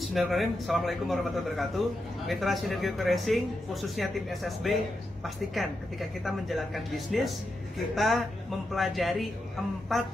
Bismillahirrahmanirrahim. Assalamualaikum warahmatullahi wabarakatuh. Mitra Sinergi Racing, khususnya tim SSB, pastikan ketika kita menjalankan bisnis, kita mempelajari empat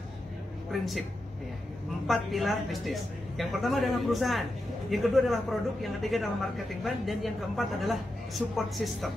prinsip, empat pilar bisnis. Yang pertama adalah perusahaan, yang kedua adalah produk, yang ketiga adalah marketing plan, dan yang keempat adalah support system.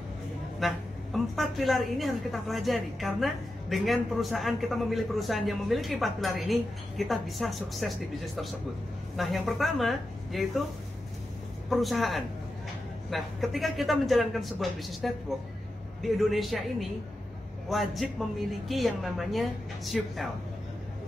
Nah, empat pilar ini harus kita pelajari karena dengan perusahaan kita memilih perusahaan yang memiliki empat pilar ini kita bisa sukses di bisnis tersebut. Nah, yang pertama yaitu perusahaan. Nah, ketika kita menjalankan sebuah bisnis network di Indonesia ini wajib memiliki yang namanya SUPL.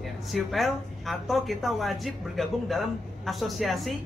Ya, SUPL atau kita wajib bergabung dalam asosiasi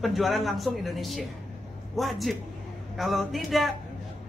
penjualan langsung Indonesia. Wajib. Kalau tidak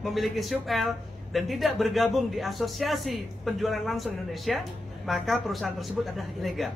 memiliki SUPL, dan tidak bergabung di asosiasi penjualan langsung Indonesia, maka perusahaan tersebut adalah ilegal.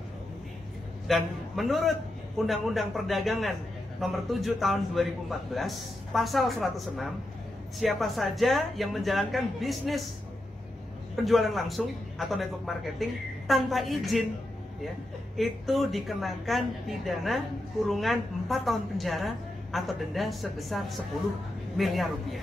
Dan menurut Undang-Undang Perdagangan nomor 7 tahun 2014, pasal 106, siapa saja yang menjalankan bisnis penjualan langsung atau network marketing tanpa izin ya, itu dikenakan pidana kurungan 4 tahun penjara atau denda sebesar 10 miliar rupiah.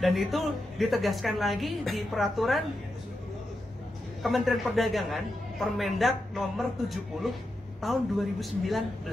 Dan itu ditegaskan lagi di peraturan Kementerian Perdagangan Permendak nomor 70 tahun 2019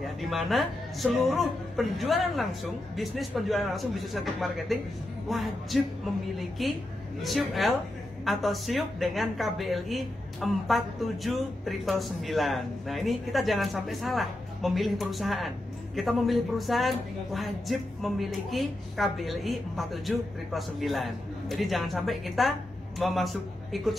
ya di mana seluruh penjualan langsung bisnis penjualan langsung bisnis network marketing wajib memiliki SIUP-L atau SIUP dengan KBLI 47999. Nah, ini kita jangan sampai salah memilih perusahaan kita memilih perusahaan wajib memiliki KBLI 47999. Jadi jangan sampai kita mau masuk ikut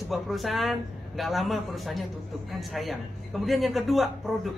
sebuah perusahaan nggak lama perusahaannya tutup kan sayang. Kemudian yang kedua produk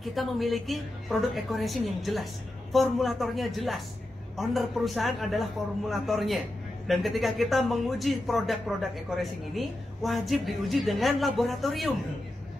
kita memiliki produk eco racing yang jelas, formulatornya jelas. Owner perusahaan adalah formulatornya. Dan ketika kita menguji produk-produk eco racing ini wajib diuji dengan laboratorium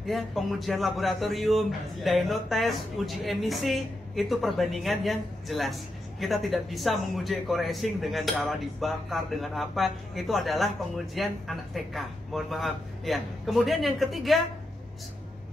ya pengujian laboratorium, dyno test, uji emisi itu perbandingan yang jelas. Kita tidak bisa menguji eco racing dengan cara dibakar dengan apa. Itu adalah pengujian anak TK. Mohon maaf. Ya. Kemudian yang ketiga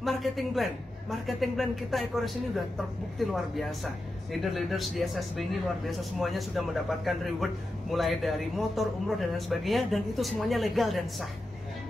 marketing plan. Marketing plan kita eco racing ini sudah terbukti luar biasa. Leader-leaders di SSB ini luar biasa semuanya sudah mendapatkan reward mulai dari motor, umroh dan lain sebagainya dan itu semuanya legal dan sah.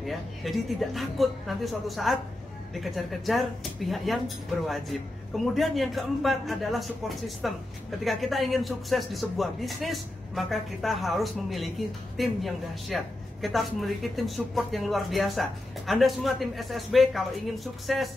Ya. Jadi tidak takut nanti suatu saat dikejar-kejar pihak yang berwajib. Kemudian yang keempat adalah support system. Ketika kita ingin sukses di sebuah bisnis, maka kita harus memiliki tim yang dahsyat. Kita harus memiliki tim support yang luar biasa. Anda semua tim SSB kalau ingin sukses,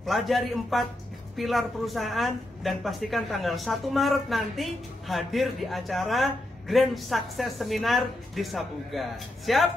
pelajari empat pilar perusahaan dan pastikan tanggal 1 Maret nanti hadir di acara Grand Success Seminar di Sabuga. Siap?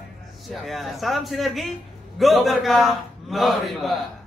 Siap. Ya, salam sinergi. Go berkah, no riba.